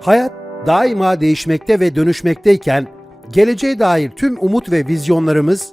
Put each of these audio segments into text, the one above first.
Hayat daima değişmekte ve dönüşmekteyken geleceğe dair tüm umut ve vizyonlarımız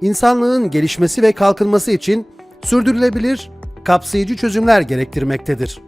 insanlığın gelişmesi ve kalkınması için sürdürülebilir, kapsayıcı çözümler gerektirmektedir.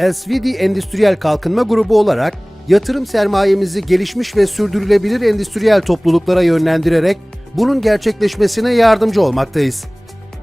LSVD Endüstriyel Kalkınma Grubu olarak yatırım sermayemizi gelişmiş ve sürdürülebilir endüstriyel topluluklara yönlendirerek bunun gerçekleşmesine yardımcı olmaktayız.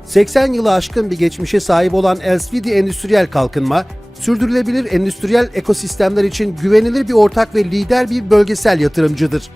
80 yılı aşkın bir geçmişe sahip olan LSVD Endüstriyel Kalkınma, sürdürülebilir endüstriyel ekosistemler için güvenilir bir ortak ve lider bir bölgesel yatırımcıdır.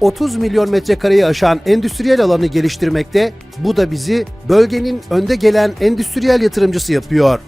30 milyon metrekareyi aşan endüstriyel alanı geliştirmekte, bu da bizi bölgenin önde gelen endüstriyel yatırımcısı yapıyor.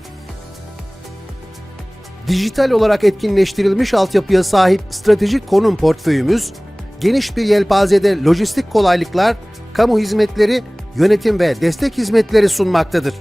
Dijital olarak etkinleştirilmiş altyapıya sahip stratejik konum portföyümüz, geniş bir yelpazede lojistik kolaylıklar, kamu hizmetleri, yönetim ve destek hizmetleri sunmaktadır.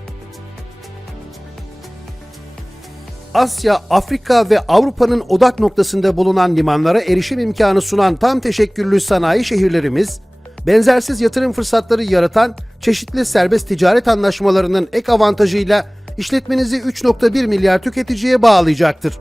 Asya, Afrika ve Avrupa'nın odak noktasında bulunan limanlara erişim imkanı sunan tam teşekküllü sanayi şehirlerimiz, benzersiz yatırım fırsatları yaratan çeşitli serbest ticaret anlaşmalarının ek avantajıyla işletmenizi 3.1 milyar tüketiciye bağlayacaktır.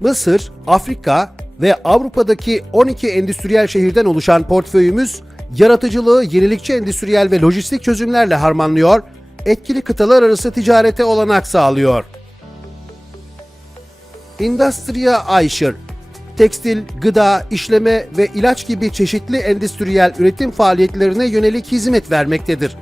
Mısır, Afrika ve Avrupa'daki 12 endüstriyel şehirden oluşan portföyümüz, yaratıcılığı yenilikçi endüstriyel ve lojistik çözümlerle harmanlıyor, etkili kıtalar arası ticarete olanak sağlıyor. Industria Aysher, tekstil, gıda, işleme ve ilaç gibi çeşitli endüstriyel üretim faaliyetlerine yönelik hizmet vermektedir.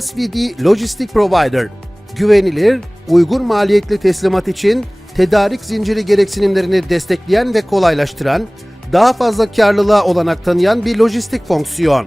SVD Logistic Provider, güvenilir, uygun maliyetli teslimat için tedarik zinciri gereksinimlerini destekleyen ve kolaylaştıran, daha fazla karlılığa olanak tanıyan bir lojistik fonksiyon.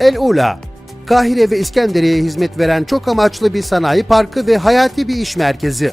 El Ula, Kahire ve İskenderiye'ye hizmet veren çok amaçlı bir sanayi parkı ve hayati bir iş merkezi.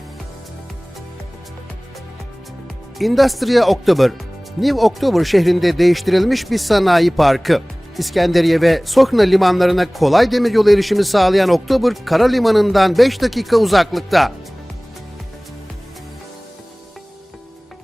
Industria October, New October şehrinde değiştirilmiş bir sanayi parkı. İskenderiye ve Sokna limanlarına kolay demiryolu erişimi sağlayan October kara limanından 5 dakika uzaklıkta.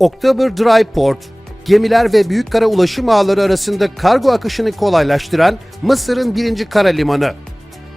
October Dry Port, gemiler ve büyük kara ulaşım ağları arasında kargo akışını kolaylaştıran Mısır'ın birinci kara limanı.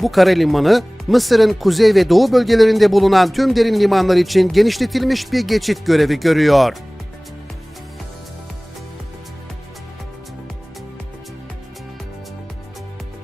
Bu kara limanı, Mısır'ın kuzey ve doğu bölgelerinde bulunan tüm derin limanlar için genişletilmiş bir geçit görevi görüyor.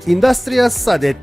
Industria Sadet,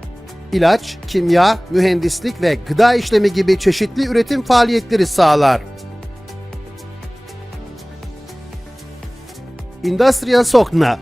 ilaç, kimya, mühendislik ve gıda işlemi gibi çeşitli üretim faaliyetleri sağlar. Industria Sokna,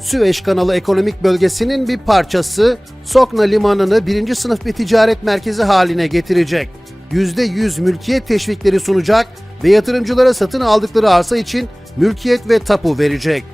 Süveyş Kanalı Ekonomik Bölgesi'nin bir parçası, Sokna Limanı'nı birinci sınıf bir ticaret merkezi haline getirecek. %100 mülkiyet teşvikleri sunacak ve yatırımcılara satın aldıkları arsa için mülkiyet ve tapu verecek.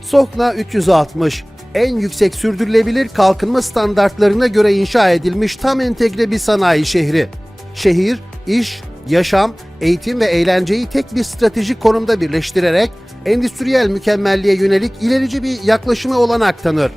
Sokna 360 en yüksek sürdürülebilir kalkınma standartlarına göre inşa edilmiş tam entegre bir sanayi şehri. Şehir, iş, yaşam, eğitim ve eğlenceyi tek bir stratejik konumda birleştirerek endüstriyel mükemmelliğe yönelik ilerici bir yaklaşıma olanak tanır.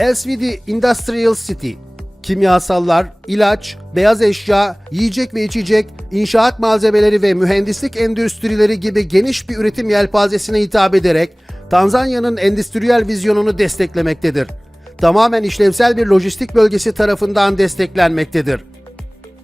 LSVD Industrial City Kimyasallar, ilaç, beyaz eşya, yiyecek ve içecek, inşaat malzemeleri ve mühendislik endüstrileri gibi geniş bir üretim yelpazesine hitap ederek Tanzanya'nın endüstriyel vizyonunu desteklemektedir. Tamamen işlevsel bir lojistik bölgesi tarafından desteklenmektedir.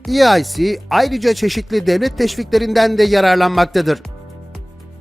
EIC ayrıca çeşitli devlet teşviklerinden de yararlanmaktadır.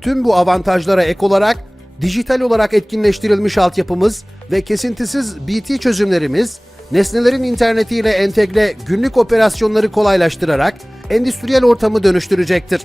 Tüm bu avantajlara ek olarak dijital olarak etkinleştirilmiş altyapımız ve kesintisiz BT çözümlerimiz nesnelerin internetiyle entegre günlük operasyonları kolaylaştırarak endüstriyel ortamı dönüştürecektir.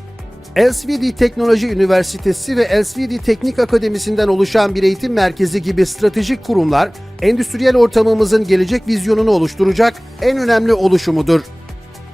LSVD Teknoloji Üniversitesi ve LSVD Teknik Akademisi'nden oluşan bir eğitim merkezi gibi stratejik kurumlar, endüstriyel ortamımızın gelecek vizyonunu oluşturacak en önemli oluşumudur.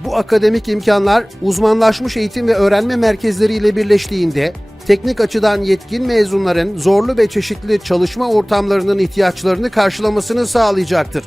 Bu akademik imkanlar uzmanlaşmış eğitim ve öğrenme merkezleriyle birleştiğinde teknik açıdan yetkin mezunların zorlu ve çeşitli çalışma ortamlarının ihtiyaçlarını karşılamasını sağlayacaktır.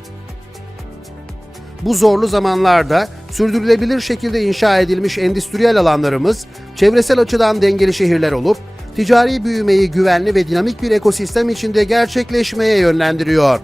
Bu zorlu zamanlarda sürdürülebilir şekilde inşa edilmiş endüstriyel alanlarımız çevresel açıdan dengeli şehirler olup ticari büyümeyi güvenli ve dinamik bir ekosistem içinde gerçekleşmeye yönlendiriyor.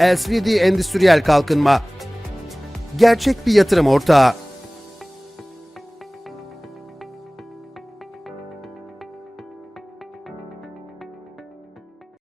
LSVD Endüstriyel Kalkınma Gerçek bir yatırım ortağı